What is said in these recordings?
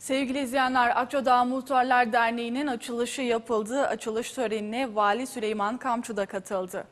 Sevgili izleyenler, Akçadağ Muhtarlar Derneği'nin açılışı yapıldı. Açılış törenine Vali Süleyman Kamçı da katıldı.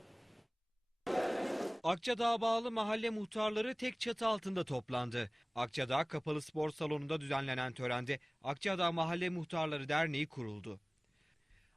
Akçadağ bağlı mahalle muhtarları tek çatı altında toplandı. Akçadağ Kapalı Spor Salonu'nda düzenlenen törende Akçadağ Mahalle Muhtarları Derneği kuruldu.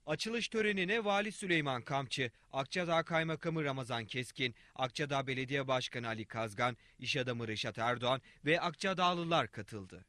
Açılış törenine Vali Süleyman Kamçı, Akçadağ Kaymakamı Ramazan Keskin, Akçadağ Belediye Başkanı Ali Kazgan, İş Adamı Reşat Erdoğan ve Akçadağlılar katıldı.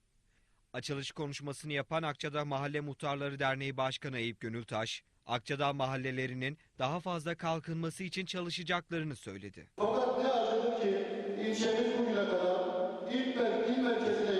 Açılış konuşmasını yapan Akçadağ Mahalle Muhtarları Derneği Başkanı Eyüp Gönültaş, Akçadağ mahallelerinin daha fazla kalkınması için çalışacaklarını söyledi. Fakat ne acıdır ki ilçemiz bugüne kadar il, mer il merkezine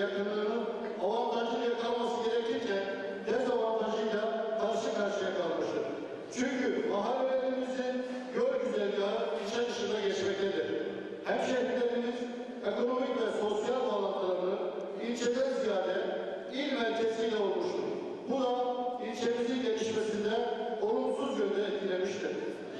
il merkeziyle olmuştur. Bu da ilçemizin gelişmesinde olumsuz yönde etkilemiştir.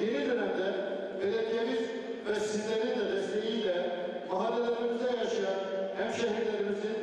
Yeni dönemde belediyemiz ve sizlerin de desteğiyle mahallelerimizde yaşayan hemşehrilerimizin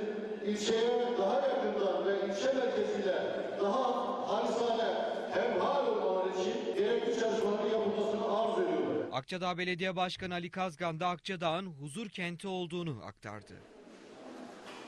ilçeye daha yakından ve ilçe merkeziyle daha halisane hemhal olmaları için gerekli çalışmaların yapılmasını arzu ediyorum. Akçadağ Belediye Başkanı Ali Kazgan da Akçadağ'ın huzur kenti olduğunu aktardı.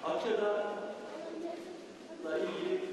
Akçadağ'la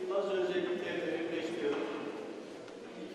bazı özellikleri belirtmek istiyorum.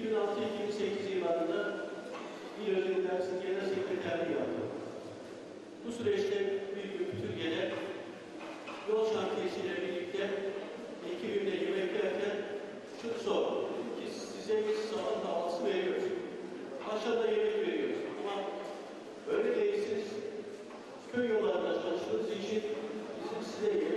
2006-2008 yıllarında bir özel dersin genel sekreterliği yaptım.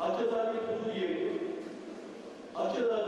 Bir huzur yeri. Acaba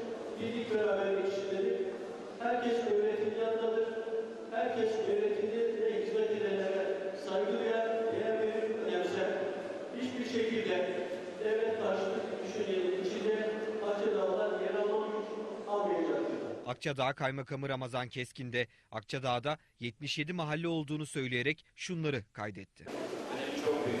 Akçadağ Kaymakamı Ramazan Keskin de Akçadağ'da 77 mahalle olduğunu söyleyerek şunları kaydetti. önemi çok büyük.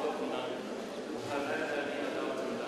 Bu bakımdan Muhtarlar Derneği adı altında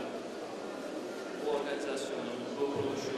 bu organizasyonu, bu kuruluşu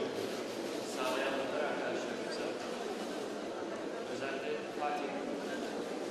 sağlayan muhtar arkadaşlarımıza, özellikle Fatih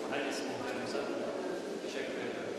Mahallesi muhtarımıza teşekkür ediyorum.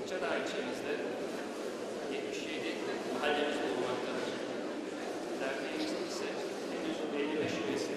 Akçadağ ilçemizde 77 mahallemiz bulunmaktadır. Derneğimizin ise henüz 55 üyesi.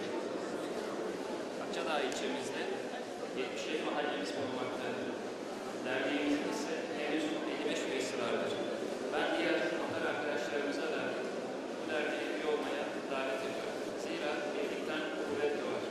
Akçadağ ilçemizde 77 mahallemiz bulunmaktadır. Derneğimizin ise henüz 55 üyesi vardır. Ben diğer muhtar arkadaşlarımıza da bu derneğe üye olmaya davet ediyorum. Zira birlikten kuvvet doğar.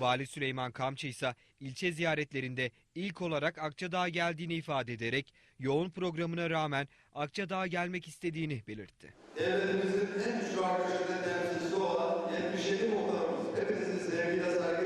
Vali Süleyman Kamçı ise ilçe ziyaretlerinde ilk olarak Akçadağ'a geldiğini ifade ederek yoğun programına rağmen Akçadağ'a gelmek istediğini belirtti. Devletimizin en güçlü arkadaşında temsilcisi olan 77 muhtarımız. Hepinizi sevgiyle, saygıyla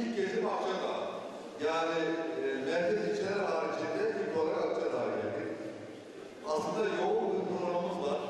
ilk gezim Akçadağ. Yani e, merkez ilçeler haricinde ilk olarak Akçadağ'a geldik. Aslında yoğun bir programımız var.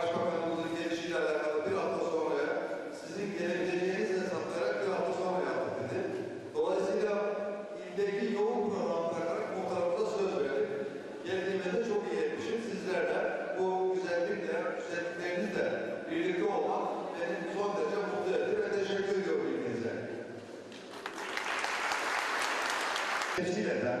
Temsil eden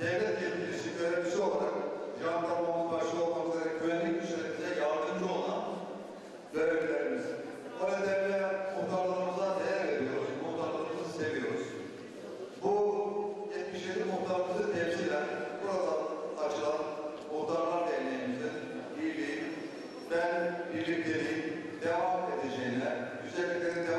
devlet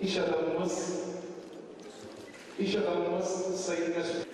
iş adamımız, iş adamımız Sayın Mesut.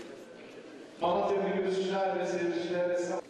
Malatya minibüsçüler ve seyirciler esnaf.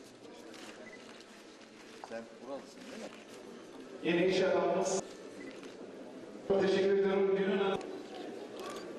Sen buralısın değil mi? Yeni iş adamımız. Çok teşekkür ediyorum. Günün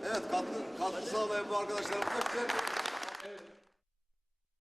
Evet katkı, katkı sağlayan bu arkadaşlarımıza güzel